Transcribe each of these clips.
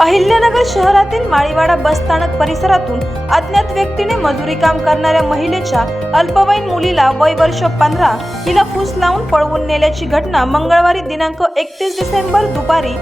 अहिल्यानगर शहरातील माळीवाडा बसस्थानक परिसरातून अज्ञात व्यक्तीने मजुरी काम करणाऱ्या महिलेच्या अल्पवयीन मुलीला वय वर्ष पंधरा हिला फूस लावून पळवून नेल्याची घटना मंगळवारी दिनांक एकतीस डिसेंबर दुपारी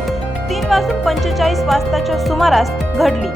तीन वाजून पंचेचाळीस वाजताच्या सुमारास घडली.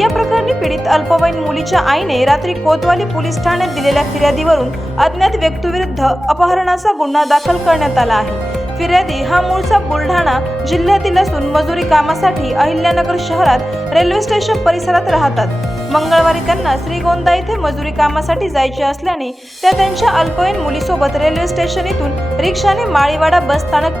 या प्रकरणी पीडित अल्पवयीन मुलीच्या आईने रात्री कोतवाली पोलीस ठाण्यात दिलेल्या फिर्यादीवरून अज्ञात व्यक्तीविरुद्ध अपहरणाचा गुन्हा दाखल करण्यात आला आहे. फिर्यादी हा मूळचा बुलढाणा जिल्ह्यातील असून मजुरी कामासाठी अहिल्यानगर शहरात रेल्वे स्टेशन परिसरात राहतात. मंगळवारी त्यांना श्रीगोंदा येथे मजुरी कामासाठी जायचे असल्याने त्या त्यांच्या अल्पवयीन मुलीसोबत रेल्वे स्टेशन इथून रिक्षाने माळीवाडा बस स्थानक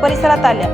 परिसरात आल्या.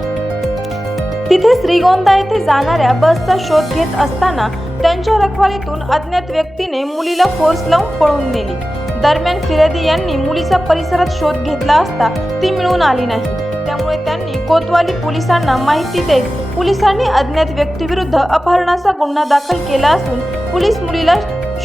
तिथे श्रीगोंदा येथे जाणाऱ्या बसचा शोध घेत असताना त्यांच्या रखवालीतून अज्ञात व्यक्तीने मुलीला फोर्स लावून पळून नेली. दरम्यान फिर्यादी यांनी मुलीचा परिसरात शोध घेतला असता ती मिळून आली नाही. त्यामुळे त्यांनी कोतवाली पोलिसांना माहिती देत पोलिसांनी अज्ञात व्यक्तीविरुद्ध अपहरणाचा गुन्हा दाखल केला असून पोलीस मुलीला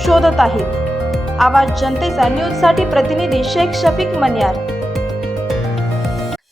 शोधत आहेत. आवाज जनतेचा न्यूजसाठी प्रतिनिधी शेख शफीक मनियार.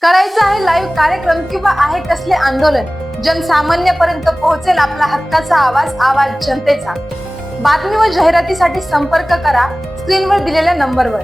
करायचं आहे लाईव्ह कार्यक्रम किंवा आहे कसले आंदोलन जनसामान्यपर्यंत पोहोचेल आपला हक्काचा आवाज आवाज जनतेचा. बातमी व जाहिरातीसाठी संपर्क करा स्क्रीनवर दिलेल्या नंबरवर